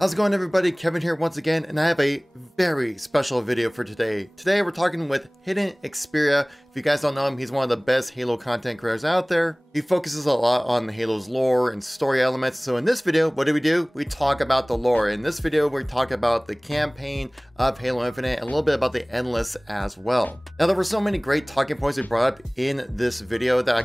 How's it going everybody? Kevin here once again and I have a very special video for today. Today we're talking with Hidden Xperia. If you guys don't know him, he's one of the best Halo content creators out there. He focuses a lot on the Halo's lore and story elements. So in this video, what do we do? We talk about the lore. In this video, we talk about the campaign of Halo Infinite and a little bit about the Endless as well. Now there were so many great talking points we brought up in this video that I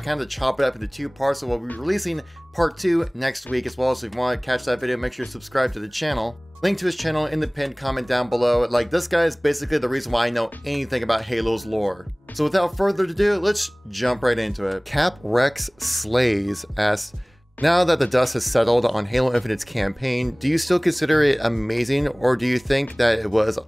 kind of chop it up into two parts. So we'll be releasing part two next week as well. So if you want to catch that video, make sure you subscribe to the channel. Link to his channel in the pinned comment down below. Like this guy is basically the reason why I know anything about Halo's lore. So without further ado, let's jump right into it. Cap Rex Slays asks, now that the dust has settled on Halo Infinite's campaign, do you still consider it amazing or do you think that it was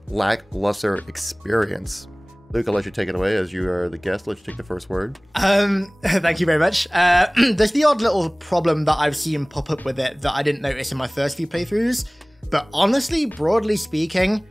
lackluster experience? Luke, I'll let you take it away as you are the guest. Let you take the first word. Um, thank you very much. Uh, there's the odd little problem that I've seen pop up with it that I didn't notice in my first few playthroughs. But honestly, broadly speaking,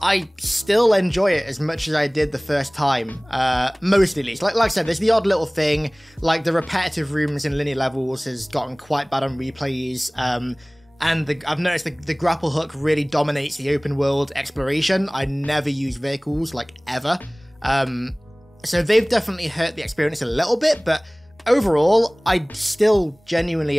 I still enjoy it as much as I did the first time. Uh, mostly, at least. Like, like I said, there's the odd little thing, like the repetitive rooms in linear levels has gotten quite bad on replays. Um, and the, I've noticed the, the grapple hook really dominates the open world exploration. I never use vehicles, like, ever. Um, so they've definitely hurt the experience a little bit, but overall, I still genuinely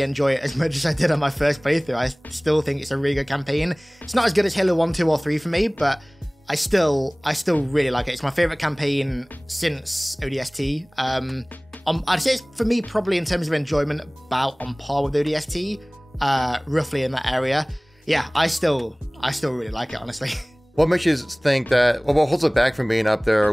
enjoy it as much as I did on my first playthrough. I still think it's a really good campaign. It's not as good as Halo 1, 2, or 3 for me, but I still I still really like it. It's my favorite campaign since ODST. Um, um, I'd say it's for me probably in terms of enjoyment about on par with ODST uh, roughly in that area. Yeah, I still, I still really like it, honestly. What makes you think that? Well, what holds it back from being up there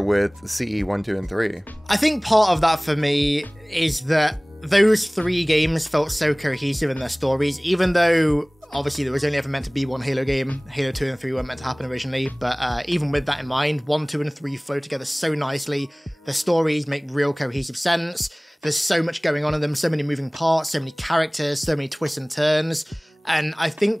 with CE one, two, and three? I think part of that for me is that those three games felt so cohesive in their stories, even though obviously there was only ever meant to be one Halo game. Halo 2 and 3 weren't meant to happen originally, but uh, even with that in mind, 1, 2, and 3 flow together so nicely. The stories make real cohesive sense. There's so much going on in them, so many moving parts, so many characters, so many twists and turns. And I think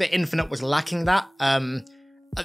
that Infinite was lacking that. Um,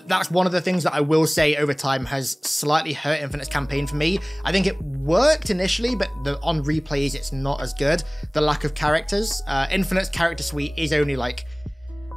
that's one of the things that I will say over time has slightly hurt Infinite's campaign for me. I think it worked initially, but the, on replays, it's not as good. The lack of characters. Uh, Infinite's character suite is only like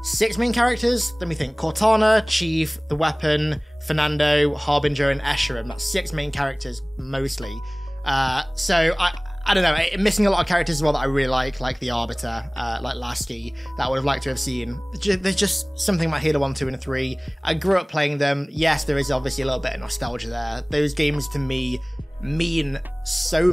six main characters. Let me think. Cortana, Chief, The Weapon, Fernando, Harbinger, and Escharum. That's six main characters mostly. Uh, so I, I don't know, missing a lot of characters as well that I really like, like the Arbiter, uh, like Lasky, that I would have liked to have seen. There's just something about Halo 1, 2, and 3. I grew up playing them. Yes, there is obviously a little bit of nostalgia there. Those games to me mean so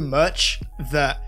much that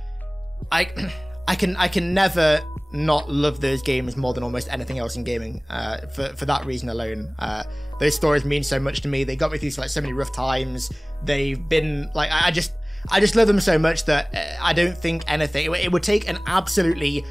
I I can I can never not love those games more than almost anything else in gaming. Uh, for for that reason alone, uh, those stories mean so much to me. They got me through like so many rough times. They've been like I, I just I just love them so much that uh, I don't think anything. It would take an absolutely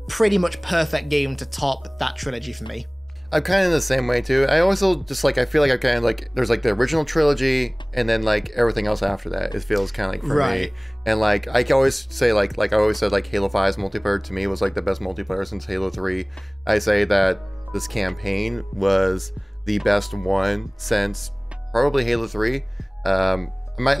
pretty much perfect game to top that trilogy for me. I'm kind of the same way too. I also just like I feel like I kind of like there's like the original trilogy and then like everything else after that. It feels kind of like for right. me. And like I can always say like like I always said like Halo 5's multiplayer to me was like the best multiplayer since Halo 3. I say that this campaign was the best one since probably Halo 3. Um, I might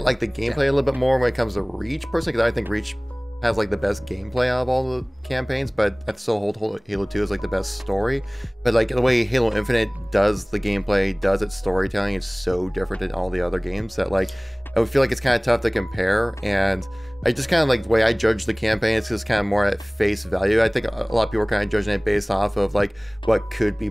like the gameplay yeah. a little bit more when it comes to Reach personally, because I think Reach has like the best gameplay out of all the campaigns, but I still hold Halo 2 as like the best story. But like the way Halo Infinite does the gameplay, does its storytelling, is so different than all the other games that like I would feel like it's kind of tough to compare. And I just kind of like the way I judge the campaign. It's just kind of more at face value. I think a lot of people are kind of judging it based off of like what could be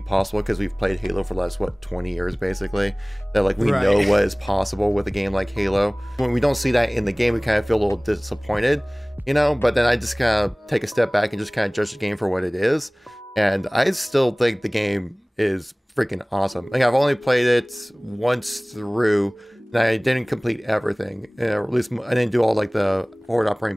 possible because we've played Halo for the last what 20 years basically. That like we right. know what is possible with a game like Halo. When we don't see that in the game, we kind of feel a little disappointed, you know. But then I just kind of take a step back and just kind of judge the game for what it is. And I still think the game is freaking awesome. Like I've only played it once through I didn't complete everything. Uh, or at least I didn't do all like the forward operating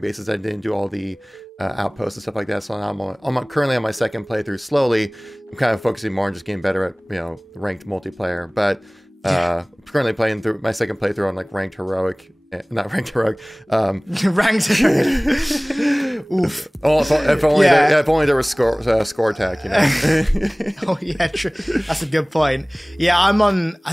bases. I didn't do all the uh, outposts and stuff like that. So I'm, on, I'm currently on my second playthrough. Slowly, I'm kind of focusing more on just getting better at you know ranked multiplayer. But uh, currently playing through my second playthrough on like ranked heroic Eh, not ranked rogue. Um, ranked. Oof. Oh, if, if only yeah. there, if only there was score uh, score attack, you know. oh yeah, true. That's a good point. Yeah, I'm on. I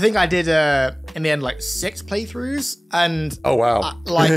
think I did uh, in the end like six playthroughs, and oh wow, uh, like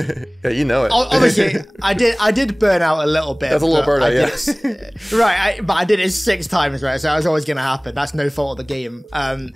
yeah, you know it. obviously, I did. I did burn out a little bit. That's a little burnout, yeah. right, I, but I did it six times, right? So it was always going to happen. That's no fault of the game. Um,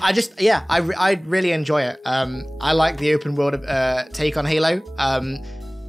I just yeah, I, I really enjoy it. Um, I like the open world uh, take on Halo. Um,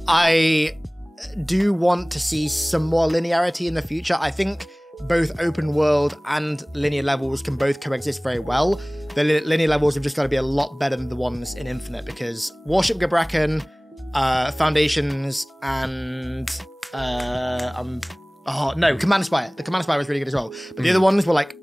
I do want to see some more linearity in the future. I think both open world and linear levels can both coexist very well. The li- linear levels have just got to be a lot better than the ones in Infinite because Warship Gbraakon, uh, Foundations, and uh, um, oh no, Command Spire. The Command Spire was really good as well, but mm. the other ones were like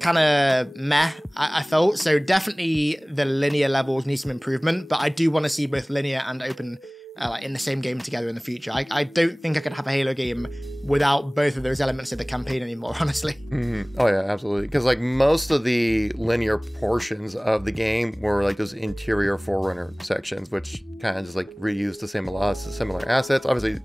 kind of meh, I, I, felt. So definitely the linear levels need some improvement, but I do want to see both linear and open uh, like in the same game together in the future. I, I don't think I could have a Halo game without both of those elements of the campaign anymore, honestly. Mm-hmm. Oh yeah, absolutely. Because like most of the linear portions of the game were like those interior Forerunner sections, which kind of just like reused the same a lot similar assets. Obviously,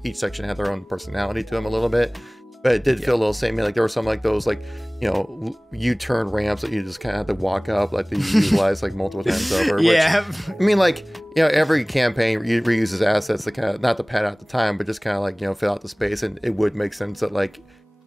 each section had their own personality to them a little bit, but it did feel a little same. Like there were some like those like you know U-turn ramps that you just kind of had to walk up, like they utilize like multiple times over. yeah. Which, I mean, like you know, every campaign re- reuses assets to kind of not to pad out the time, but just kind of like you know fill out the space, and it would make sense that like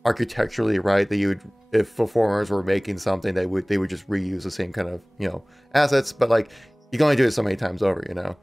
architecturally right that you would if Forerunners were making something they would they would just reuse the same kind of you know assets but like you can only do it so many times over you know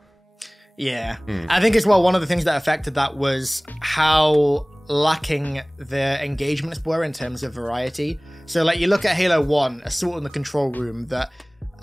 yeah mm. i think as well one of the things that affected that was how lacking the engagements were in terms of variety. So, like, you look at Halo 1, Assault in the Control Room, that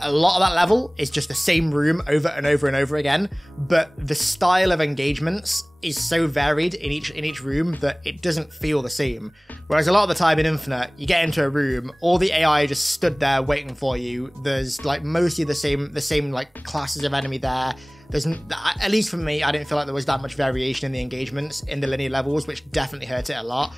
a lot of that level is just the same room over and over and over again, but the style of engagements is so varied in each in each room that it doesn't feel the same. Whereas a lot of the time in Infinite, you get into a room, all the AI just stood there waiting for you. There's like mostly the same the same like classes of enemy there there's at least for me, I didn't feel like there was that much variation in the engagements in the linear levels, which definitely hurt it a lot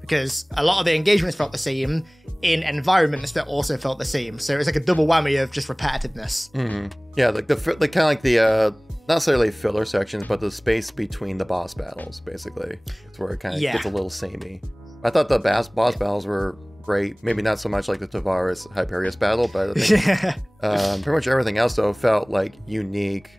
because a lot of the engagements felt the same in environments that also felt the same. So it's like a double whammy of just repetitiveness. Mm-hmm. Yeah, like the like kind of like the uh, not necessarily filler sections, but the space between the boss battles, basically, it's where it kind of yeah. gets a little samey. I thought the boss boss battles were great. Maybe not so much like the Tovarus Hyperius battle, but I think yeah. um, pretty much everything else though felt like unique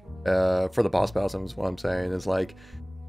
uh, for the boss battles. Is what I'm saying is like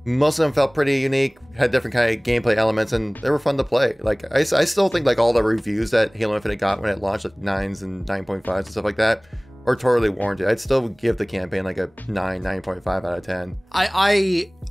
most of them felt pretty unique, had different kind of gameplay elements, and they were fun to play. Like I, I still think like all the reviews that Halo Infinite got when it launched, like nines and nine point fives and stuff like that, are totally warranted. I'd still give the campaign like a nine, nine point five out of ten. I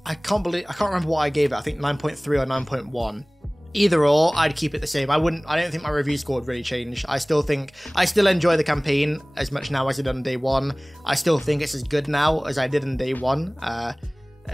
I I can't believe I can't remember what I gave it. I think nine point three or nine point one either or i'd keep it the same. I wouldn't i don't think my review score would really change. I still think i still enjoy the campaign as much now as i did on day one. I still think it's as good now as i did on day one. Uh,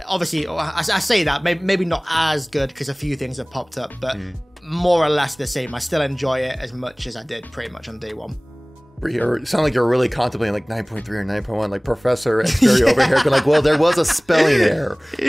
obviously I, I, say that maybe, maybe not as good because a few things have popped up but mm. more or less the same. I still enjoy it as much as i did pretty much on day one you sound like you're really contemplating like 9.3 or 9.1 like professor Xperia yeah. over here going like well there was a spelling error.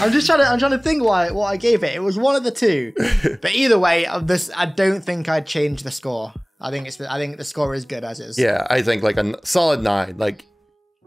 I'm just trying to i'm trying to think why what i gave it. It was one of the two. But either way this i don't think i'd change the score. I think it's i think the score is good as is. Yeah i think like a solid nine like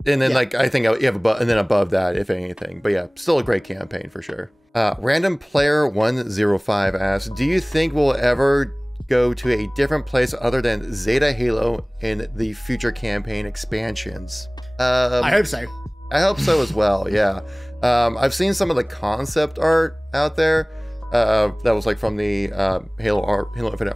and then yeah. like i think you have above and then above that if anything. But yeah still a great campaign for sure. Uh, random player 105 asks do you think we'll ever go to a different place other than Zeta Halo in the future campaign expansions. Um, I hope so. I hope so as well. Yeah, um, I've seen some of the concept art out there. Uh, that was like from the uh, Halo art, Halo Infinite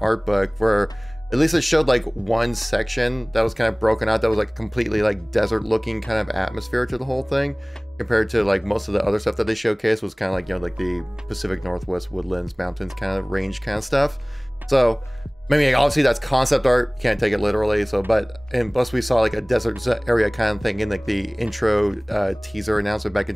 art book, where at least it showed like one section that was kind of broken out. That was like completely like desert looking kind of atmosphere to the whole thing, compared to like most of the other stuff that they showcased was kind of like you know like the Pacific Northwest woodlands, mountains kind of range kind of stuff. So, I mean, obviously that's concept art. Can't take it literally. So, but and plus we saw like a desert area kind of thing in like the intro uh, teaser announcement back in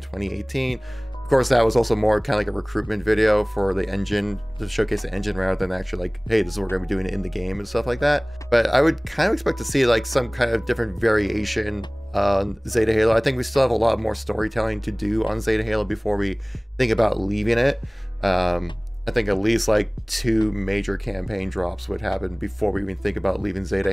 2018. Of course, that was also more kind of like a recruitment video for the engine to showcase the engine rather than actually like, hey, this is what we're gonna be doing in the game and stuff like that. But I would kind of expect to see like some kind of different variation on Zeta Halo. I think we still have a lot more storytelling to do on Zeta Halo before we think about leaving it. Um, I think at least like two major campaign drops would happen before we even think about leaving Zeta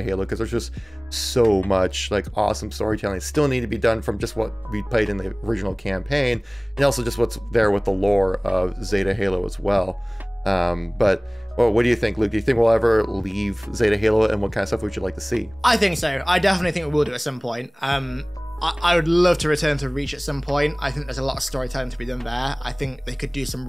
Halo because there's just so much like awesome storytelling still need to be done from just what we played in the original campaign and also just what's there with the lore of Zeta Halo as well. Um, but well, what do you think, Luke? Do you think we'll ever leave Zeta Halo, and what kind of stuff would you like to see? I think so. I definitely think we will do at some point. Um, I, would love to return to Reach at some point. I think there's a lot of storytelling to be done there. I think they could do some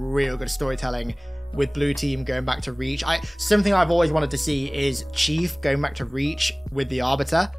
real good storytelling with Blue Team going back to Reach. I something I've always wanted to see is Chief going back to Reach with the Arbiter.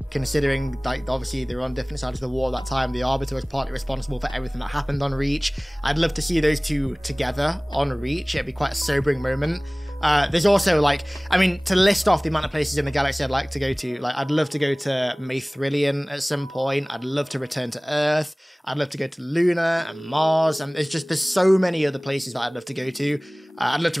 Considering like obviously they were on different sides of the war at that time, the Arbiter was partly responsible for everything that happened on Reach. I'd love to see those two together on Reach. It'd be quite a sobering moment. Uh, there's also like, I mean, to list off the amount of places in the galaxy I'd like to go to. Like, I'd love to go to Maethrillian at some point. I'd love to return to Earth. I'd love to go to Luna and Mars. And there's just there's so many other places that I'd love to go to. Uh, I'd love to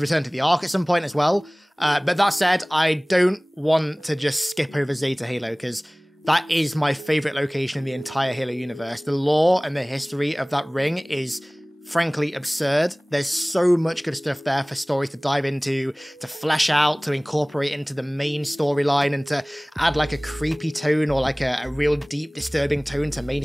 return to the Ark at some point as well. Uh, but that said, I don't want to just skip over Zeta Halo because that is my favorite location in the entire Halo universe. The lore and the history of that ring is frankly absurd. There's so much good stuff there for stories to dive into, to flesh out, to incorporate into the main storyline, and to add like a creepy tone or like a, a real deep, disturbing tone to main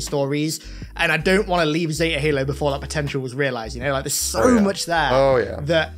stories. And I don't want to leave Zeta Halo before that potential was realized. You know, like there's so Oh, yeah. much there Oh, yeah. that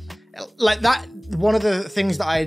like that one of the things that i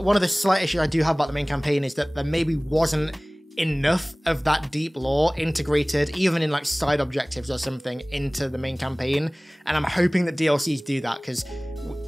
one of the slight issues i do have about the main campaign is that there maybe wasn't enough of that deep lore integrated even in like side objectives or something into the main campaign. And i'm hoping that dlcs do that because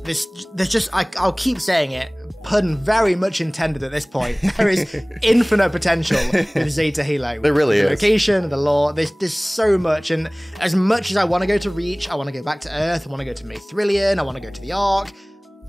this, there's just I, i'll keep saying it pun very much intended at this point there is infinite potential with zeta halo. There really the is. location the lore there's there's so much. And as much as i want to go to reach i want to go back to earth i want to go to Maethrillian, i want to go to the ark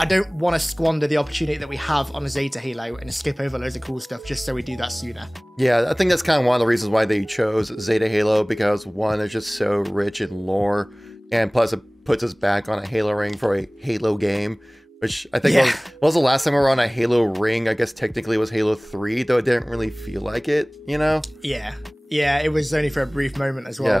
I don't want to squander the opportunity that we have on Zeta Halo and skip over loads of cool stuff just so we do that sooner. Yeah, I think that's kind of one of the reasons why they chose Zeta Halo because one, it's just so rich in lore, and plus it puts us back on a Halo ring for a Halo game, which I think Yeah. was, was the last time we were on a Halo ring. I guess technically it was Halo 3, though it didn't really feel like it, you know? Yeah. Yeah, it was only for a brief moment as well.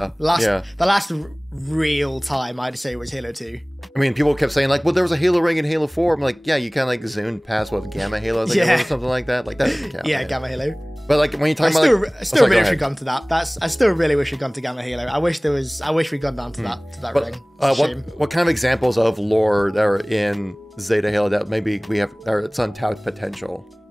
Yeah, Last yeah. the last r- real time I'd say was Halo 2. I mean, people kept saying, like, well, there was a Halo ring in Halo 4. I'm like, yeah, you kind of like zoomed past what Gamma Halo, think Yeah. or something like that. Like, that doesn't count. Yeah, man. Gamma Halo. But like, when you talk about. still, like, I still really wish we'd gone to that. That's I still really wish we'd gone to Gamma Halo. I wish there was I wish we'd gone down to that to that But ring. uh, what what kind of examples of lore that are in Zeta Halo that maybe we have are its untapped potential?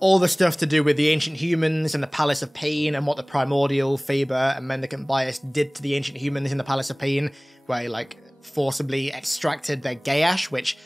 all the stuff to do with the ancient humans and the Palace of Pain and what the primordial Faber and Mendicant Bias did to the ancient humans in the Palace of Pain, where like forcibly extracted their Gayash, which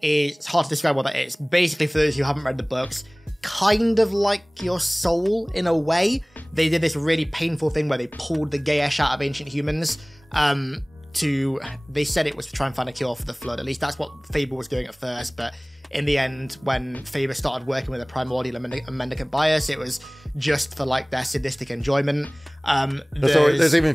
is hard to describe what that is. Basically, for those who haven't read the books, kind of like your soul in a way. They did this really painful thing where they pulled the Gayash out of ancient humans. Um, to they said it was to try and find a cure for the flood. At least that's what Faber was doing at first, but in the end, when Faber started working with a primordial and mendic- mendicant bias, it was just for like their sadistic enjoyment. Um, So there's- there's even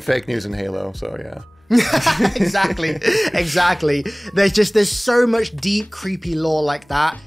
fake news in Halo. So yeah. exactly, exactly. There's just there's so much deep, creepy lore like that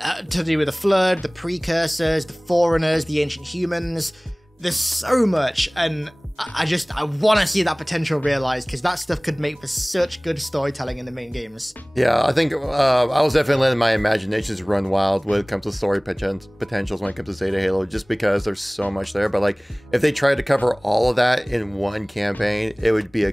uh, to do with the flood, the precursors, the Forerunners, the ancient humans. There's so much, and I just I want to see that potential realized because that stuff could make for such good storytelling in the main games. Yeah, I think uh, I was definitely letting my imaginations run wild when it comes to story poten- potentials when it comes to Zeta Halo, just because there's so much there. But like, if they tried to cover all of that in one campaign, it would be a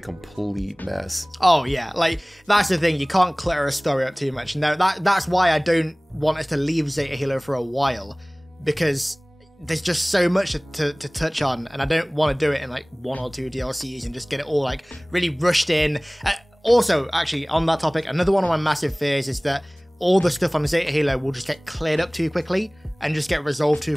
complete mess. Oh yeah, like that's the thing. You can't clutter a story up too much. Now that that's why I don't want us to leave Zeta Halo for a while because there's just so much to, to, to touch on, and I don't want to do it in like one or two DLCs and just get it all like really rushed in. Uh, also, actually, on that topic, another one of my massive fears is that all the stuff on the Zeta Halo will just get cleared up too quickly and just get resolved too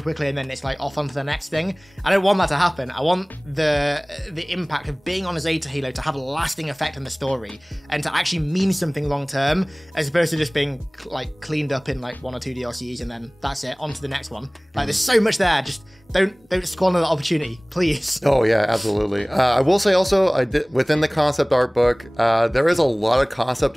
quickly, and then it's like off onto the next thing. I don't want that to happen. I want the the impact of being on a Zeta Halo to have a lasting effect on the story and to actually mean something long term, as opposed to just being like cleaned up in like one or two DLCs and then that's it, on to the next one. Like there's so much there. Just don't don't squander that opportunity, please. Oh yeah, absolutely. Uh, I will say also, I did within the concept art book, uh, there is a lot of concept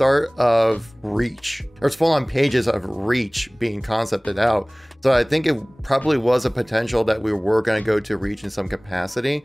art of Reach. There's full-on pages of Reach being concepted out. So I think it probably was a potential that we were going to go to Reach in some capacity.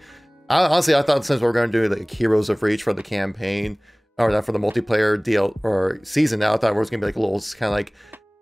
I, honestly, I thought since we are going to do like Heroes of Reach for the campaign, or not for the multiplayer deal or season. Now I thought it was gonna be like a little kind of like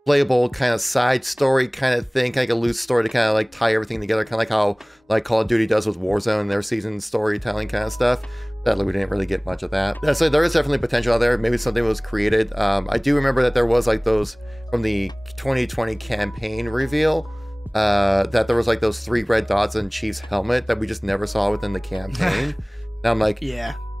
playable kind of side story kind of thing, kind of like a loose story to kind of like tie everything together, kind of like how like Call of Duty does with Warzone, their season storytelling kind of stuff. Sadly, we didn't really get much of that. So there is definitely potential out there. Maybe something was created. Um, I do remember that there was like those from the 2020 campaign reveal. Uh, that there was like those three red dots on Chief's helmet that we just never saw within the campaign. and I'm like, yeah, I'm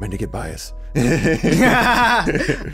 going to get bias.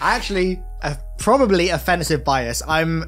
Actually, uh, probably offensive bias. I'm,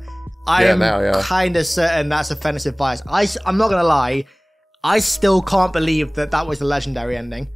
I'm yeah, yeah. kind of certain that's offensive bias. I, I'm not gonna lie, I still can't believe that that was the legendary ending.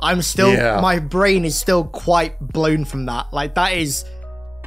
I'm still, yeah. my brain is still quite blown from that. Like that is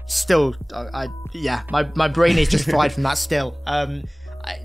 still, I, I yeah, my my brain is just fried from that still. Um,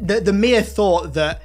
the the mere thought that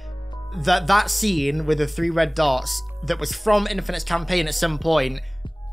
that that scene with the three red dots that was from Infinite's campaign at some point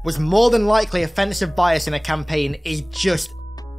was more than likely offensive bias in a campaign is just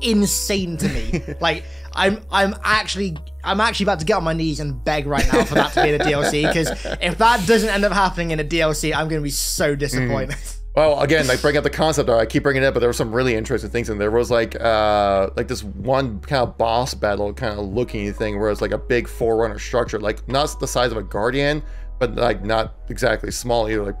insane to me. like I'm I'm actually I'm actually about to get on my knees and beg right now for that to be in a DLC because if that doesn't end up happening in a DLC, I'm going to be so disappointed. Mm. Well, again, like bring up the concept art. I keep bringing it up, but there were some really interesting things in there. was like, uh, like this one kind of boss battle kind of looking thing, where it's like a big forerunner structure, like not the size of a guardian, but like not exactly small either, like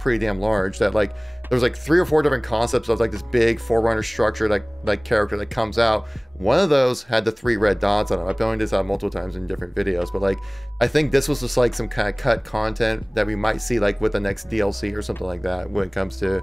pretty damn large. That like there's like three or four different concepts of like this big forerunner structure like like character that comes out one of those had the three red dots on it i've pointed this out multiple times in different videos but like i think this was just like some kind of cut content that we might see like with the next dlc or something like that when it comes to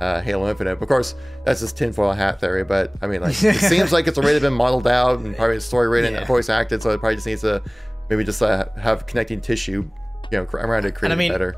uh, Halo Infinite. Of course, that's just tinfoil hat theory, but I mean, like, it seems like it's already been modeled out and probably story written yeah. and voice acted, so it probably just needs to maybe just uh, have connecting tissue, you know, around it, create I mean, better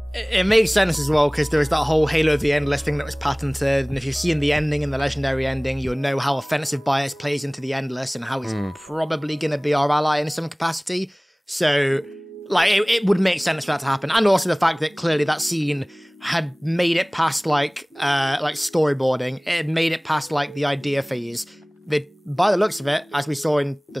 it makes sense as well because there was that whole Halo of the Endless thing that was patented, and if you've seen the ending and the legendary ending, you'll know how offensive bias plays into the Endless and how it's mm. probably going to be our ally in some capacity. So, like, it, it, would make sense for that to happen, and also the fact that clearly that scene had made it past like uh like storyboarding, it had made it past like the idea phase. They, by the looks of it, as we saw in the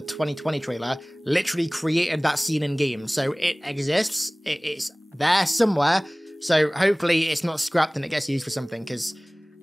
2020 trailer, literally created that scene in game, so it exists. It, it's there somewhere. So hopefully it's not scrapped and it gets used for something. Because,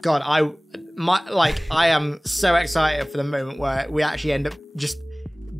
God, I my like I am so excited for the moment where we actually end up just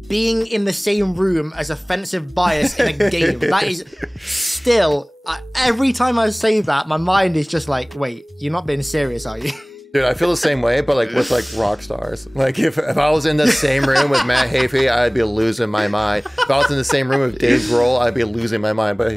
being in the same room as offensive bias in a game. that is still every time I say that, my mind is just like, wait, you're not being serious, are you? Dude, I feel the same way, but like with like rock stars. Like if, if I was in the same room with Matt Heafy, I'd be losing my mind. If I was in the same room with Dave Grohl, I'd be losing my mind. But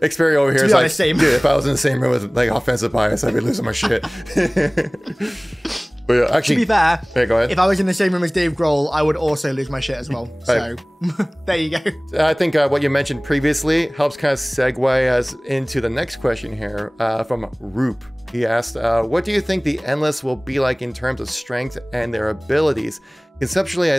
Xperia over here is like, same. dude, if I was in the same room with like offensive bias, I'd be losing my shit. But yeah, actually, to be fair, yeah, go ahead. if I was in the same room as Dave Grohl, I would also lose my shit as well. So there you go. I think uh, what you mentioned previously helps kind of segue us into the next question here uh, from Roop. He asked, uh, What do you think the Endless will be like in terms of strength and their abilities? Conceptually, I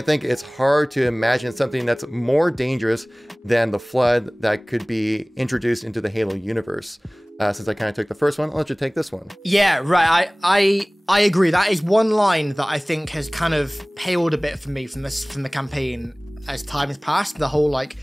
think it's hard to imagine something that's more dangerous than the Flood that could be introduced into the Halo universe. Uh, since I kind of took the first one, I'll let you take this one. Yeah, right. I, I I agree. That is one line that I think has kind of paled a bit for me from this from the campaign as time has passed. The whole like,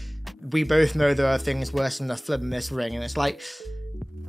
we both know there are things worse than the flood in this ring, and it's like,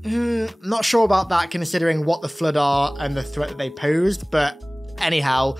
mm, not sure about that considering what the flood are and the threat that they posed. But anyhow,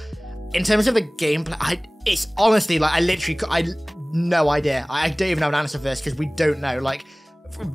in terms of the gameplay, I it's honestly like I literally I no idea. I don't even have an answer for this because we don't know. Like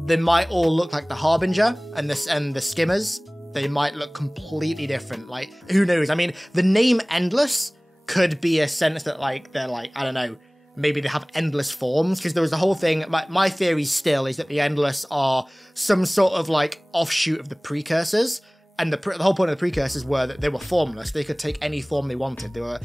they might all look like the Harbinger and this and the Skimmers. They might look completely different. Like who knows? I mean, the name Endless could be a sense that like they're like I don't know. Maybe they have endless forms because there was the whole thing. My, my theory still is that the endless are some sort of like offshoot of the precursors, and the, the whole point of the precursors were that they were formless. They could take any form they wanted. They were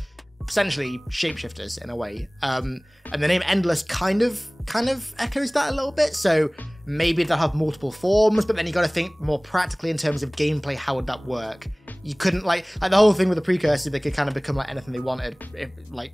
essentially shapeshifters in a way. Um, and the name Endless kind of kind of echoes that a little bit. So maybe they'll have multiple forms, but then you got to think more practically in terms of gameplay. How would that work? You couldn't like like the whole thing with the precursor. They could kind of become like anything they wanted. If, like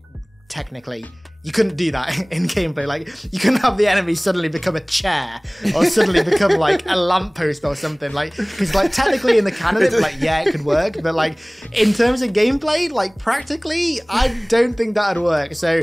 technically, you couldn't do that in gameplay. Like you couldn't have the enemy suddenly become a chair or suddenly become like a lamppost or something. Like because like technically in the canon, like yeah, it could work, but like in terms of gameplay, like practically, I don't think that'd work. So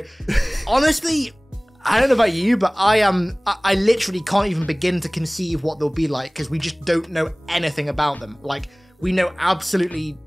honestly. I don't know about you, but I am. I, I literally can't even begin to conceive what they'll be like because we just don't know anything about them. Like, we know absolutely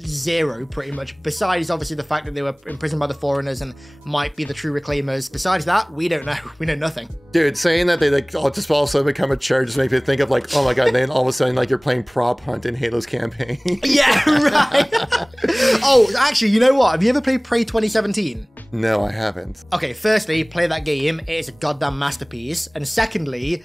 zero pretty much. Besides, obviously, the fact that they were imprisoned by the Forerunners and might be the true reclaimers. Besides that, we don't know. We know nothing. Dude, saying that they like all just all of a become a chair just makes me think of like, oh my god, then all of a sudden like you're playing prop hunt in Halo's campaign. yeah, right. oh, actually, you know what? Have you ever played Prey 2017? No, I haven't. Okay, firstly, play that game. It is a goddamn masterpiece. And secondly,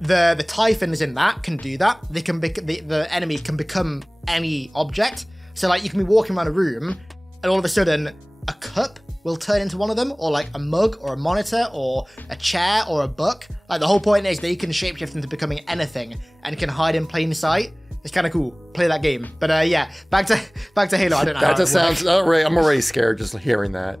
the the Typhons in that can do that. They can be the, the enemy can become any object. So like you can be walking around a room, and all of a sudden a cup will turn into one of them, or like a mug, or a monitor, or a chair, or a book. Like the whole point is they can shapeshift into becoming anything and can hide in plain sight. It's kind of cool. Play that game. But uh, yeah, back to back to Halo. I don't know. That just sounds already. I'm already scared just hearing that.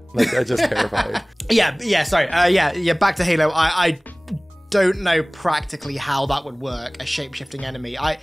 Like I just terrified. yeah, yeah. Sorry. Uh, yeah, yeah. Back to Halo. I, I don't know practically how that would work. A shapeshifting enemy. I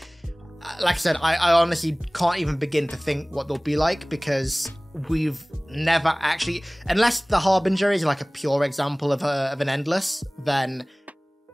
like I said, I, I honestly can't even begin to think what they'll be like because we've never actually, unless the Harbinger is like a pure example of a, of an endless, then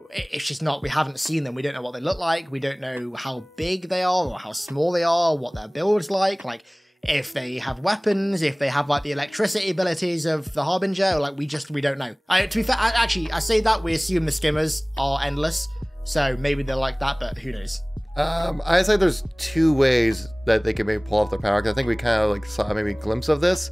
if she's not, we haven't seen them. We don't know what they look like. We don't know how big they are or how small they are, what their build's like. Like if they have weapons, if they have like the electricity abilities of the Harbinger, like we just we don't know. I, to be fair, I, actually, I say that we assume the skimmers are endless, so maybe they're like that, but who knows? Um, I say there's two ways that they can maybe pull off their power. I think we kind of like saw maybe a glimpse of this.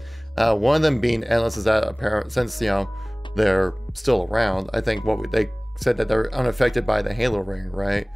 Uh, one of them being endless is that apparent since you know they're still around. I think what we, they said that they're unaffected by the Halo ring, right?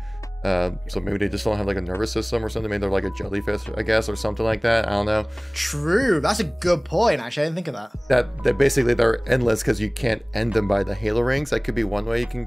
Uh, so maybe they just don't have like a nervous system or something. Maybe they're like a jellyfish, I guess, or something like that. I don't know. True. That's a good point. Actually, I didn't think of that. That that basically they're endless because you can't end them by the Halo rings. That could be one way you can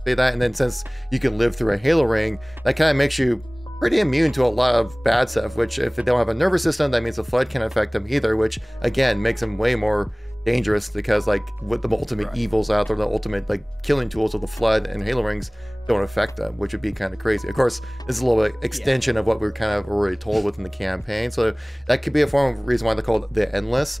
say that. And then since you can live through a Halo ring, that kind of makes you pretty immune to a lot of bad stuff. Which if they don't have a nervous system, that means the flood can't affect them either. Which again makes them way more dangerous because like with the ultimate right. evils out there, the ultimate like killing tools of the flood and Halo rings don't affect them, which would be kind of crazy. Of course, this is a little bit extension yeah. of what we are kind of already told within the campaign, so that could be a form of reason why they're called the Endless.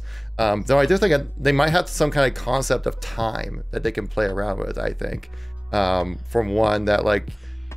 Um, though I do think they might have some kind of concept of time that they can play around with. I think um, from one that like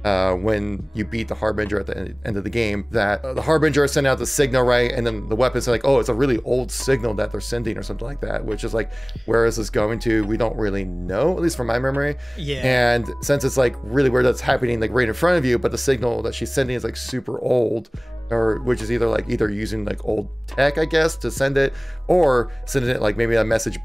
uh, when you beat the Harbinger at the end of the game, that uh, the Harbinger is sending out the signal, right? And then the weapons are like, oh, it's a really old signal that they're sending or something like that, which is like, where is this going to? We don't really know, at least from my memory. Yeah. And since it's like really weird that's happening like right in front of you, but the signal that she's sending is like super old, or which is either like either using like old tech, I guess, to send it, or sending it like maybe a message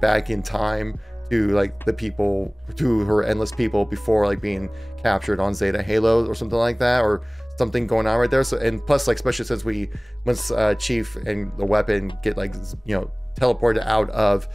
back in time to like the people to her endless people before like being captured on Zeta Halo or something like that or something going on right there. So and plus like especially since we once uh, Chief and the weapon get like you know teleported out of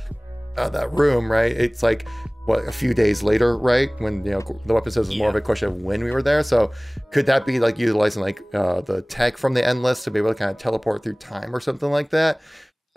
uh, that room, right? It's like what a few days later, right? When you know the weapon says it's yeah. more of a question of when we were there. So could that be like utilizing like uh, the tech from the endless to be able to kind of teleport through time or something like that?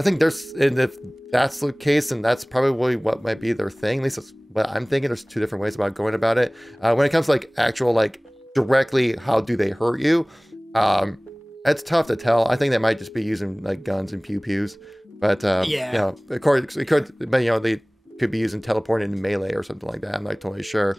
I think there's, and if that's the case, and that's probably what might be their thing. At least that's what I'm thinking. There's two different ways about going about it. Uh, when it comes to like actual, like directly, how do they hurt you? Um, it's tough to tell. I think they might just be using like guns and pew pews, but uh, yeah, you know, of course, it could, but you know, they could be using teleporting in melee or something like that. I'm not totally sure.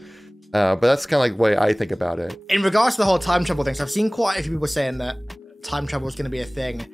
Uh, but that's kind of like the way I think about it. In regards to the whole time travel thing, so I've seen quite a few people saying that time travel is going to be a thing.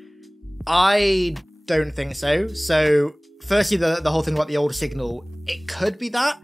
I don't think so. So, firstly, the the whole thing about the old signal, it could be that.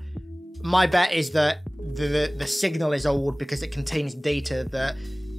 My bet is that the, the, the signal is old because it contains data that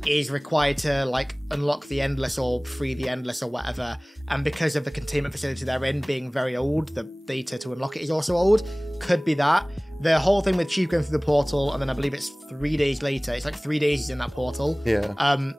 is required to like unlock the endless or free the endless or whatever. And because of the containment facility they're in being very old, the data to unlock it is also old. Could be that. The whole thing with Chief going through the portal, and then I believe it's three days later. It's like three days he's in that portal. Yeah. Um,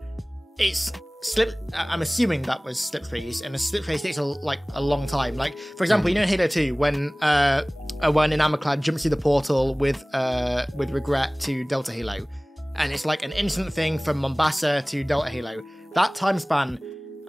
it's slip i'm assuming that was slipspace and a slipspace takes a, like a long time. Like for example mm. you know in halo 2 when uh, uh when In Amber Clad jumps through the portal with uh with regret to delta halo and it's like an instant thing from mombasa to delta halo. That time span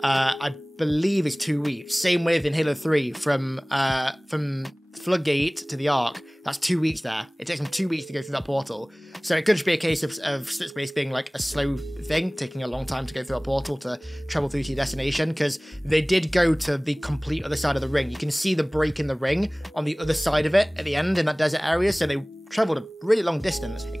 uh i believe is two weeks. Same with in halo 3 from uh from floodgate to the ark. That's two weeks there. It takes them two weeks to go through that portal so it could just be a case of, of space being like a slow thing, taking a long time to go through a portal to travel through to your destination, because they did go to the complete other side of the ring. You can see the break in the ring on the other side of it at the end in that desert area, so they traveled a really long distance. It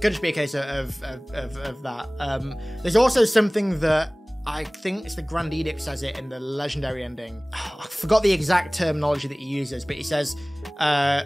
could just be a case of, of, of, of that. Um, there's also something that I think it's the Grand Edict says it in the legendary ending. I forgot the exact terminology that he uses, but he says, uh,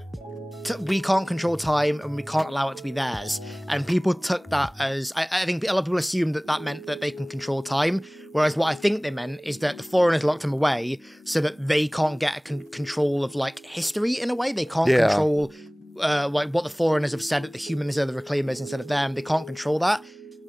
we can't control time and we can't allow it to be theirs. And people took that as, I, I think a lot of people assumed that that meant that they can control time. Whereas what I think they meant is that the Forerunners locked them away so that they can't get a con- control of like history in a way. They can't Yeah. control uh, like what the Forerunners have said that the humans are the Reclaimers instead of them. They can't control that.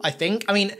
I think. I mean,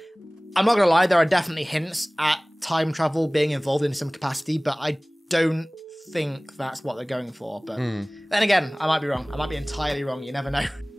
I'm not gonna lie. There are definitely hints at time travel being involved in some capacity, but I don't think that's what they're going for. But hmm. then again, I might be wrong. I might be entirely wrong. You never know.